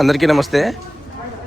అందరికీ నమస్తే.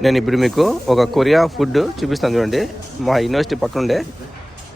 నేను ఇప్పుడు మీకు ఒక కొరియా ఫుడ్ చూపిస్తాను చూడండి. మా యూనివర్సిటీ పక్కనుండే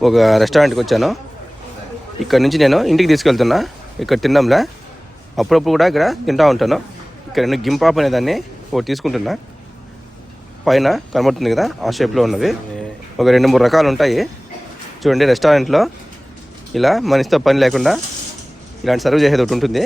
ఒక రెస్టారెంట్కి వచ్చాను. ఇక్కడ నుంచి నేను ఇంటికి తీసుకెళ్తున్నా. ఇక్కడ తిన్నాంలే. అప్పుడప్పుడు కూడా ఇక్కడ తింటా ఉంటాను. ఇక్కడ నేను గింపాప్ అనే దాన్ని ఒకటి తీసుకుంటున్నా. పైన కనబడుతుంది కదా ఆ షేప్లో ఉన్నవి ఒక రెండు మూడు రకాలు ఉంటాయి. చూడండి రెస్టారెంట్లో ఇలా మనిషితో పని లేకుండా ఇలాంటి సర్వ్ చేసేది ఒకటి ఉంటుంది.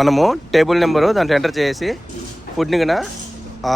మనము టేబుల్ నెంబరు దాంట్లో ఎంటర్ చేసి ఫుడ్ని కన్నా ఆ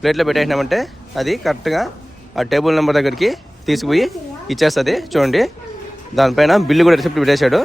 ప్లేట్లో పెట్టేసినామంటే అది కరెక్ట్గా ఆ టేబుల్ నెంబర్ దగ్గరికి తీసుకుపోయి ఇచ్చేస్తుంది. చూడండి. దానిపైన బిల్లు కూడా రిసిప్ట్ పెట్టేశాడు.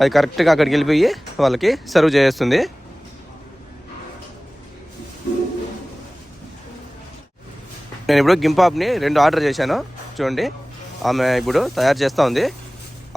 అది కరెక్ట్గా అక్కడికి వెళ్ళిపోయి వాళ్ళకి సర్వ్ చేస్తుంది. నేను ఇప్పుడు గింపాప్ని రెండు ఆర్డర్ చేశాను. చూడండి. ఆమె ఇప్పుడు తయారు చేస్తూ ఉంది.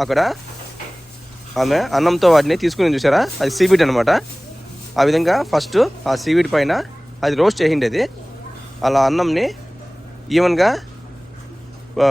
అక్కడ ఆమె అన్నంతో వాటిని తీసుకుని చూసారా? అది సీవీడ్ అనమాట ఆ విధంగా ఫస్ట్ ఆ సీవీడ్ పైన అది రోస్ట్ చేసిండేది. అలా అన్నంని ఈవెన్గా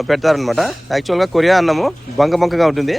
పెడతారనమాట యాక్చువల్గా కొరియా అన్నము బంక బంకగా ఉంటుంది.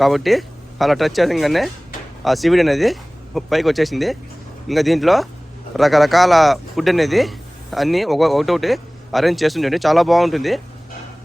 కాబట్టి అలా టచ్ చేసంగానే ఆ సీవీడ్ అనేది పైకి వచ్చేసింది. ఇంకా దీంట్లో రకరకాల ఫుడ్ అనేది అన్నీ ఒక ఒకటొకటి అరేంజ్ చేస్తుండే చాలా బాగుంటుంది.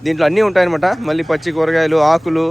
దీంట్లో అన్నీ ఉంటాయన్నమాట. మళ్ళీ పచ్చి కూరగాయలు ఆకులు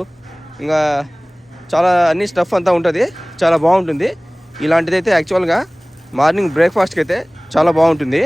ఇంకా చాలా అన్ని స్టఫ్ అంతా ఉంటుంది. చాలా బాగుంటుంది. ఇలాంటిది అయితే యాక్చువల్గా మార్నింగ్ బ్రేక్ఫాస్ట్కి అయితే చాలా బాగుంటుంది.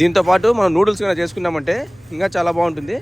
దీంతో పాటు మనం నూడిల్స్ కన్నా చేసుకున్నామంటే ఇంకా చాలా బాగుంటుంది.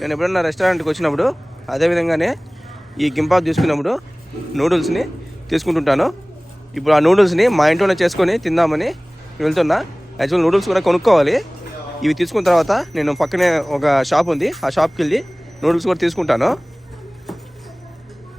నేను ఎప్పుడన్నా రెస్టారెంట్కి వచ్చినప్పుడు అదే విధంగానే ఈ గింపాప్ తీసుకున్నప్పుడు నూడిల్స్ని తీసుకుంటుంటాను. ఇప్పుడు ఆ నూడిల్స్ని మా ఇంట్లోనే చేసుకొని తిందామని వెళ్తున్నా. యాక్చువల్ నూడిల్స్ కూడా కొనుక్కోవాలి. ఇవి తీసుకున్న తర్వాత నేను పక్కనే ఒక షాప్ ఉంది. ఆ షాప్కి వెళ్ళి నూడిల్స్ కూడా తీసుకుంటాను.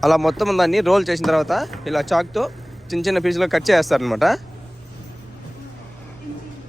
అలా మొత్తం దాన్ని రోల్ చేసిన తర్వాత ఇలా చాక్తో చిన్న చిన్న పీసులు కట్ చేస్తారనమాట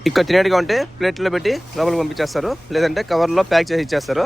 ఇక్కడ తినేట్టుగా ఉంటే ప్లేట్లో పెట్టి లోపలికి పంపించేస్తారు. లేదంటే కవర్లో ప్యాక్ చేసి ఇచ్చేస్తారు.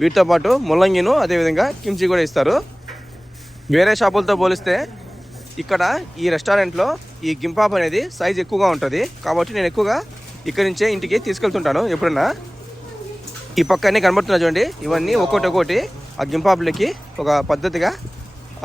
వీటితో పాటు ముల్లంగిను అదేవిధంగా కిమ్చి కూడా ఇస్తారు. వేరే షాపులతో పోలిస్తే ఇక్కడ ఈ రెస్టారెంట్లో ఈ గింపాప్ అనేది సైజ్ ఎక్కువగా ఉంటుంది. కాబట్టి నేను ఎక్కువగా ఇక్కడి నుంచే ఇంటికి తీసుకెళ్తుంటాను ఎప్పుడన్నా. ఈ పక్కనే కనబడుతున్నా చూడండి ఇవన్నీ ఒక్కొక్కటి ఒక్కొక్కటి ఆ గింపాపులకి ఒక పద్ధతిగా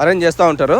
అరేంజ్ చేస్తూ ఉంటారు.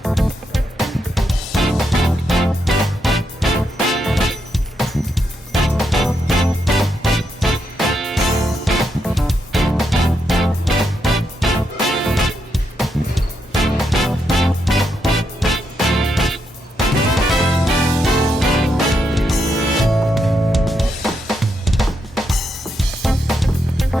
ఇంకా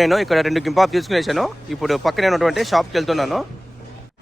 నేను ఇక్కడ రెండు గింపాప్ తీసుకునేసాను. ఇప్పుడు పక్కనే ఉన్నటువంటి షాప్కి వెళ్తున్నాను.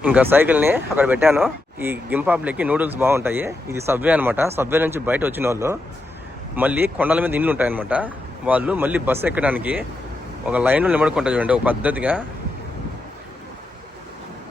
ఇంకా సైకిల్ని అక్కడ పెట్టాను. ఈ గింపాప్లకి నూడిల్స్ బాగుంటాయి. ఇది సబ్వే అనమాట సబ్వే నుంచి బయట వచ్చిన వాళ్ళు మళ్ళీ కొండల మీద ఇండ్లు ఉంటాయన్నమాట వాళ్ళు మళ్ళీ బస్సు ఎక్కడానికి ఒక లైన్లో నిలబడుకుంటారు చూడండి ఒక పద్ధతిగా.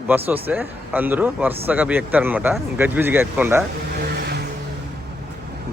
బస్సు వస్తే అందరూ వరుసగా పోయి ఎక్కుతారనమాట గజ్బిజిగా ఎక్కకుండా.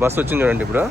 బస్సు వచ్చింది చూడండి ఇప్పుడు.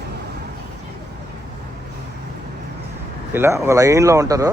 ఇలా ఒక లైన్లో ఉంటారు.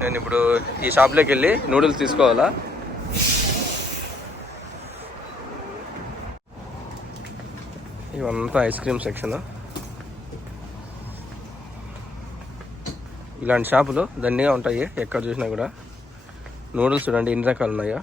నేను ఇప్పుడు ఈ షాప్లోకి వెళ్ళి నూడిల్స్ తీసుకోవాలా? ఇవంతా ఐస్ క్రీమ్ సెక్షన్. ఇలాంటి షాపులు దండిగా ఉంటాయి ఎక్కడ చూసినా కూడా. నూడిల్స్ చూడండి ఎన్ని రకాలు ఉన్నాయో.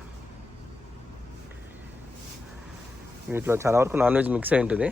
వీటిలో చాలా వరకు నాన్ వెజ్ మిక్స్ అయి ఉంటుంది.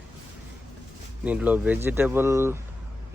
దీంట్లో వెజిటేబుల్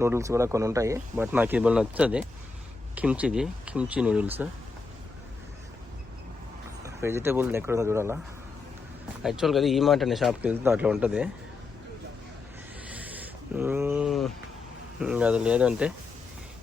నూడిల్స్ కూడా కొన్ని ఉంటాయి బట్ నాకు ఇది నచ్చుతుంది కిమ్చిది కిమ్చి నూడిల్స్. వెజిటేబుల్ ఎక్కడ చూడాలా. యాక్చువల్గా అది ఈ మాట అనే షాప్కి వెళ్తే అట్లా ఉంటుంది. అది లేదంటే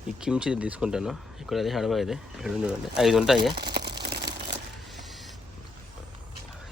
ఈ కిమ్చిది తీసుకుంటాను. ఇక్కడ అది హడవ ఇది. ఇక్కడ చూడండి. ఐదు ఉంటాయి.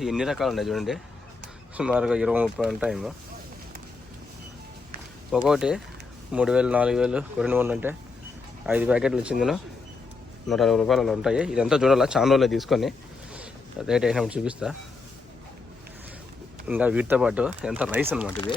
ఎన్ని రకాలు ఉన్నాయి చూడండి. సుమారుగా ఇరవై ముప్పై ఉంటాయేమో ఒక్కొక్కటి మూడు వేలు నాలుగు వేలు రెండు వందలు అంటే ఐదు ప్యాకెట్లు వచ్చిందిను. నూట అరవై రూపాయలు అలా ఉంటాయి. ఇదంతా చూడాలా? చాలా రోజులే తీసుకొని. రేట్ అయినప్పుడు చూపిస్తా. ఇంకా వీటితో పాటు ఎంత రైస్ అనమాట ఇది.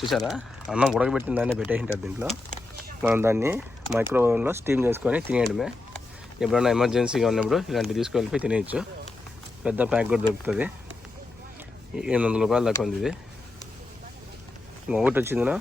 చూసారా? అన్నం ఉడకబెట్టిన దాన్ని పెట్టేసింటారు దీంట్లో. మనం దాన్ని మైక్రోవేవ్లో స్టీమ్ చేసుకొని తినేయడమే. ఎప్పుడైనా ఎమర్జెన్సీగా ఉన్నప్పుడు ఇలాంటివి తీసుకెళ్ళిపోయి తినేయచ్చు. పెద్ద ప్యాక్ కూడా దొరుకుతుంది. ఎనిమిది వందల రూపాయల దాకా ఉంది ఇది. ఇంకా ఒకటి వచ్చిందిన?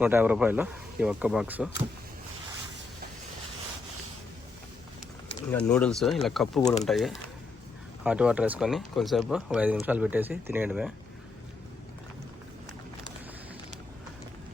నూట యాభై రూపాయలు ఈ ఒక్క బాక్స్. ఇంకా నూడిల్స్ ఇలా కప్పు కూడా ఉంటాయి. హాట్ వాటర్ వేసుకొని కొద్దిసేపు ఒక ఐదు నిమిషాలు పెట్టేసి తినేయడమే.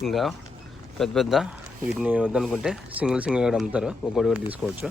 ఇంకా పెద్ద పెద్ద వీటిని వద్దనుకుంటే సింగిల్ సింగిల్ కూడా అమ్ముతారు. ఒక్కొక్కటి కూడా తీసుకోవచ్చు.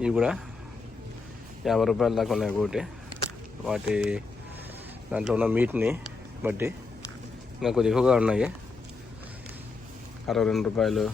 ఇవి కూడా యాభై రూపాయల దాకా ఉన్నాయి ఒకటి వాటి దాంట్లో ఉన్న మీట్ని బట్టి ఇంకా కొద్ది ఎక్కువగా ఉన్నాయి. అరవై రెండు రూపాయలు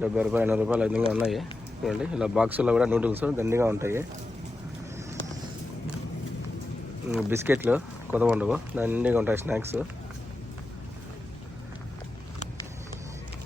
డెబ్బై రూపాయలు ఎనభై రూపాయలు విధంగా ఉన్నాయి. చూడండి ఇలా బాక్సుల్లో కూడా నూడిల్స్ దండిగా ఉంటాయి. బిస్కెట్లు కొత్త ఉండవు. దండిగా ఉంటాయి స్నాక్స్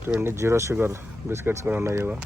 చూడండి జీరో షుగర్ బిస్కెట్స్ కూడా ఉన్నాయి ఇవో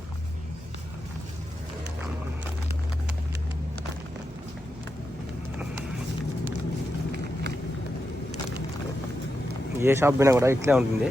ఏ షాప్ పోయినా కూడా ఇట్లే ఉంటుంది.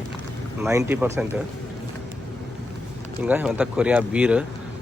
Ninety percent. ఇంకా ఇవంతా కొరియా బీర్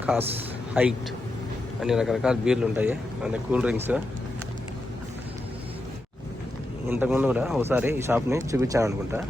కాస్ హైట్ అన్ని రకరకాల బీర్లు ఉంటాయి. అంటే కూల్ డ్రింక్స్. ఇంతకుముందు కూడా ఒకసారి ఈ షాప్ని చూపించాను అనుకుంటా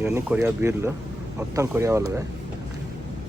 ఇవన్నీ కొరియా బీర్లు. మొత్తం కొరియా వాళ్ళవే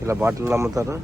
ఇలా బాటిల్లో అమ్ముతారు.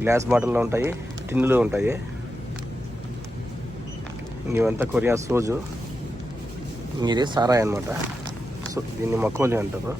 గ్లాస్ బాటిల్లో ఉంటాయి. టిన్నులు ఉంటాయి. ఇవంతా కొరియా సోజు. ఇది సారాయి అనమాట సో దీన్ని మకోలి అంటారు.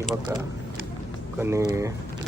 ఈ పక్క కొన్ని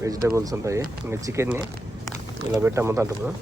వెజిటబుల్స్ ఉంటాయి. ఇంకా చికెన్ని ఇలా పెట్టి అమ్ముతుంటారు.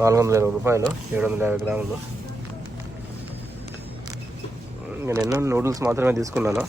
నాలుగు వందల ఇరవై రూపాయలు ఏడు వందల యాభై గ్రాములు ఇంకా నేను నూడిల్స్ మాత్రమే తీసుకున్నాను.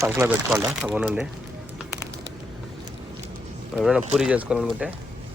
సంకలో పెట్టుకోండి అవ్వనుండి ఎవరైనా పూరి చేసుకోవాలనుకుంటే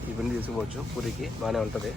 ఈ పిండి తీసుకోవచ్చు. పూరికి బాగానే ఉంటుంది.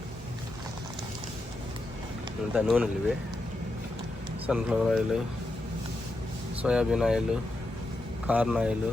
ఇంత నూనెలు ఇవి. Sunflower oil soybean oil corn oil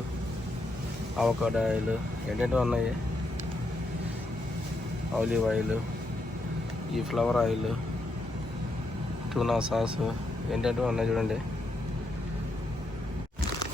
avocado oil ఏంటంటే ఉన్నాయి. ఆలివ్ ఆయిల్ ఈ ఫ్లవర్ ఆయిల్ టూనా సాసు ఏంటంటే ఉన్నాయి చూడండి.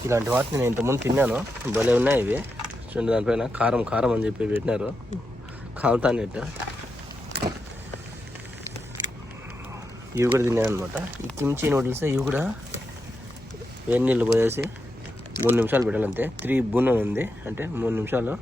ఇలాంటి వాటిని నేను ఇంతకుముందు తిన్నాను. భలే ఉన్నాయి ఇవి. చూడండి దానిపైన కారం కారం అని చెప్పి పెట్టినారు. కాలుతానేట. ఇవి కూడా తిన్నాను అనమాట ఈ కిమ్చి నూడిల్స్ ఇవి కూడా వేడి నీళ్ళు పోయేసి మూడు నిమిషాలు పెట్టాలంతే. త్రీ బున్ ఉంది. అంటే మూడు నిమిషాలు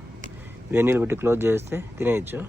వేడి నీళ్ళు పెట్టి క్లోజ్ చేస్తే తినేయచ్చు.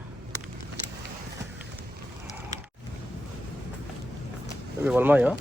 ఇవి వల్మాయో?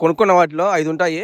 కొనుక్కున్న వాటిలో ఐదు ఉంటాయి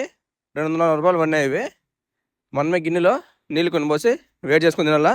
రెండు వందల నలభై రూపాయలు పడినాయి ఇవి. మనమే గిన్నెలో నీళ్ళు కొని పోసి వేడి చేసుకుని తినాలా?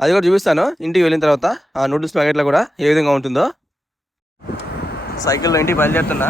అది కూడా చూపిస్తాను. ఇంటికి వెళ్ళిన తర్వాత ఆ నూడిల్స్ ప్యాకెట్లో కూడా ఏ విధంగా ఉంటుందో. సైకిల్లో ఇంటికి బయలుదేరుతున్నా.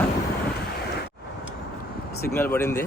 సిగ్నల్ పడింది.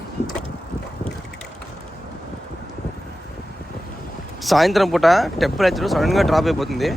సాయంత్రం పూట టెంపరేచర్ సడన్గా డ్రాప్ అయిపోతుంది.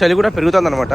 చలి కూడా పెరుగుతుంది అనమాట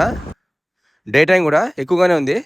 డే టైం కూడా ఎక్కువగానే ఉంది.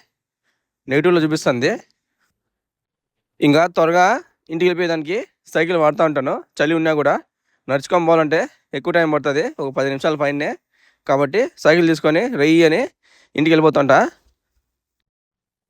నెగిటివ్లో చూపిస్తుంది. ఇంకా త్వరగా ఇంటికి వెళ్ళిపోయేదానికి సైకిల్ వాడుతూ ఉంటాను. చలి ఉన్నా కూడా నడుచుకొని పోవాలంటే ఎక్కువ టైం పడుతుంది. ఒక పది నిమిషాల పైనే. కాబట్టి సైకిల్ తీసుకొని రెయ్యి అని ఇంటికి వెళ్ళిపోతుంటా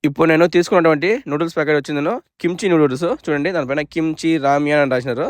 ఇప్పుడు నేను తీసుకున్నటువంటి నూడిల్స్ ప్యాకెట్ వచ్చిందను కిమ్చి నూడిల్స్. చూడండి దానిపైన కిమ్చి రామియాన్ అని రాసినారు.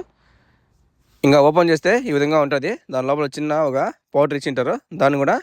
ఇంకా ఓపెన్ చేస్తే ఈ విధంగా ఉంటుంది. దాని లోపల చిన్న ఒక పౌడర్ ఇచ్చింటారు దాన్ని కూడా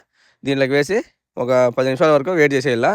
దీనిలోకి వేసి ఒక పది నిమిషాల వరకు వెయిట్ చేసేయాల.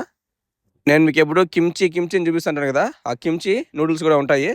నేను మీకు ఎప్పుడు కిమ్చి కిమ్చి అని చూపిస్తుంటాను కదా ఆ కిమ్చి నూడిల్స్ కూడా ఉంటాయి.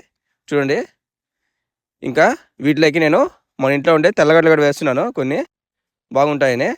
చూడండి. ఇంకా వీటిలోకి నేను మన ఇంట్లో ఉండే తెల్లగడ్డలు కూడా వేస్తున్నాను కొన్ని బాగుంటాయని.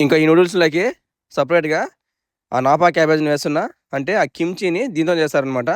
ఇంకా ఈ నూడిల్స్లోకి సపరేట్గా ఆ నాపా క్యాబేజ్ని వేస్తున్నా. అంటే ఆ కిమ్చిని దీంతో చేస్తారనమాట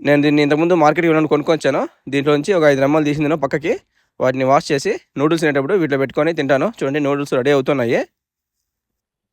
నేను దీన్ని ఇంతకుముందు మార్కెట్కి వెళ్ళి కొనుక్కొచ్చాను. దీంట్లో నుంచి ఒక ఐదు రమ్మలు తీసింది నేను పక్కకి. వాటిని వాష్ చేసి నూడిల్స్ తినేటప్పుడు వీటిలో పెట్టుకొని తింటాను. చూడండి నూడిల్స్ రెడీ అవుతున్నాయి.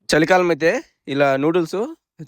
చలికాలం అయితే ఇలా నూడిల్స్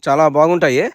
చాలా బాగుంటాయి.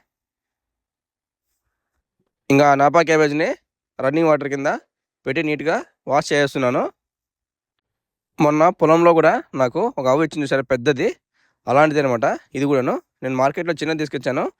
ఇంకా నాపా క్యాబేజ్ని రన్నింగ్ వాటర్ కింద పెట్టి నీట్గా వాష్ చేస్తున్నాను. మొన్న పొలంలో కూడా నాకు ఒక ఆవు ఇచ్చింది సరే పెద్దది. అలాంటిది అనమాట. ఇది కూడాను నేను మార్కెట్లో చిన్నది తీసుకొచ్చాను.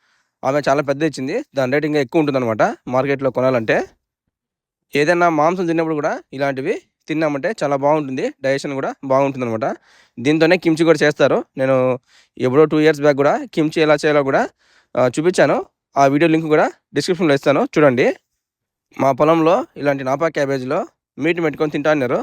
ఆమె చాలా పెద్ద ఇచ్చింది. దాని రేట్ ఇంకా ఎక్కువ ఉంటుంది అనమాట మార్కెట్లో కొనాలంటే. ఏదైనా మాంసం తిన్నప్పుడు కూడా ఇలాంటివి తిన్నామంటే చాలా బాగుంటుంది. డైజెషన్ కూడా బాగుంటుంది అనమాట దీంతోనే కిమ్చి కూడా చేస్తారు. నేను ఎప్పుడో టూ ఇయర్స్ బ్యాక్ కూడా కిమ్చి ఎలా చేయాలో కూడా చూపించాను. ఆ వీడియో లింక్ కూడా డిస్క్రిప్షన్లో ఇస్తాను. చూడండి. మా పొలంలో ఇలాంటి నాపా క్యాబేజ్లో మీట్ పెట్టుకొని తింటా అన్నారు.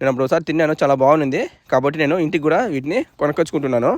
నేను అప్పుడు ఒకసారి తిన్నాను. చాలా బాగుంది. కాబట్టి నేను ఇంటికి కూడా వీటిని కొనుక్కొచ్చుకుంటున్నాను.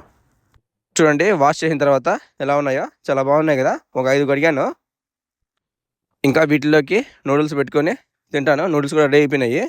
చూడండి వాష్ చేసిన తర్వాత ఎలా ఉన్నాయో. చాలా బాగున్నాయి కదా. ఒక ఐదు అడిగాను. ఇంకా వీటిలోకి నూడిల్స్ పెట్టుకొని తింటాను. నూడిల్స్ కూడా రెడీ అయిపోయినాయి.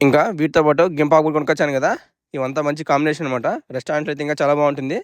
ఇంకా వీటితో పాటు గింపాకు కొనుక్కొచ్చాను కదా. ఇవంతా మంచి కాంబినేషన్ అనమాట రెస్టారెంట్లో అయితే ఇంకా చాలా బాగుంటుంది.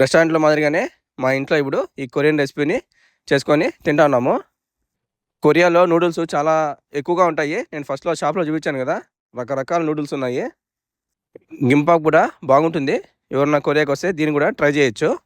రెస్టారెంట్లో మాదిరిగానే మా ఇంట్లో ఇప్పుడు ఈ కొరియన్ రెసిపీని చేసుకొని తింటా ఉన్నాము. కొరియాలో నూడిల్స్ చాలా ఎక్కువగా ఉంటాయి. నేను ఫస్ట్లో షాప్లో చూపించాను కదా. రకరకాల నూడిల్స్ ఉన్నాయి. గింపాకు కూడా బాగుంటుంది. ఎవరన్నా కొరియాకి వస్తే దీన్ని కూడా ట్రై చేయొచ్చు.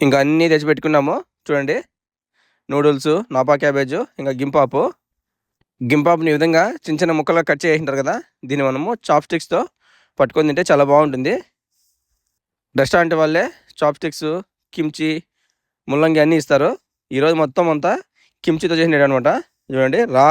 ఇంకా అన్నీ తెచ్చి పెట్టుకున్నాము. చూడండి. నూడిల్స్ నాపా క్యాబేజ్ ఇంకా గింపాపు గింపాపుని ఈ విధంగా చిన్న చిన్న ముక్కలుగా కట్ చేసింటారు కదా దీన్ని మనము చాప్ స్టిక్స్తో పట్టుకొని తింటే చాలా బాగుంటుంది. రెస్టారెంట్ వాళ్ళే చాప్ స్టిక్స్ కిమ్చి ముల్లంగి అన్నీ ఇస్తారు. ఈరోజు మొత్తం అంతా కిమ్చితో చేసినాడు అనమాట చూడండి రా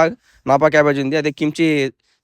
నాపా క్యాబేజ్ ఉంది అదే కిమ్చి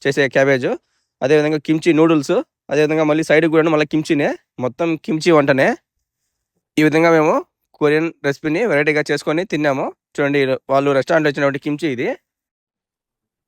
చేసే క్యాబేజ్ అదేవిధంగా కిమ్చి నూడిల్స్ అదేవిధంగా మళ్ళీ సైడ్కి కూడా మళ్ళీ కిమ్చినే మొత్తం కిమ్చి వంటనే. ఈ విధంగా మేము కొరియన్ రెసిపీని వెరైటీగా చేసుకొని తిన్నాము. చూడండి వాళ్ళు రెస్టారెంట్ వచ్చినటువంటి కిమ్చి ఇది.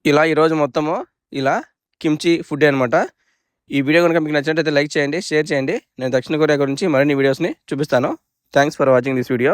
ఇలా ఈరోజు మొత్తము ఇలా కిమ్చి ఫుడ్ అనమాట ఈ వీడియో కనుక మీకు నచ్చినట్లయితే లైక్ చేయండి షేర్ చేయండి. నేను దక్షిణ కొరియా గురించి మరిన్ని వీడియోస్ని చూపిస్తాను. Thanks for watching this video.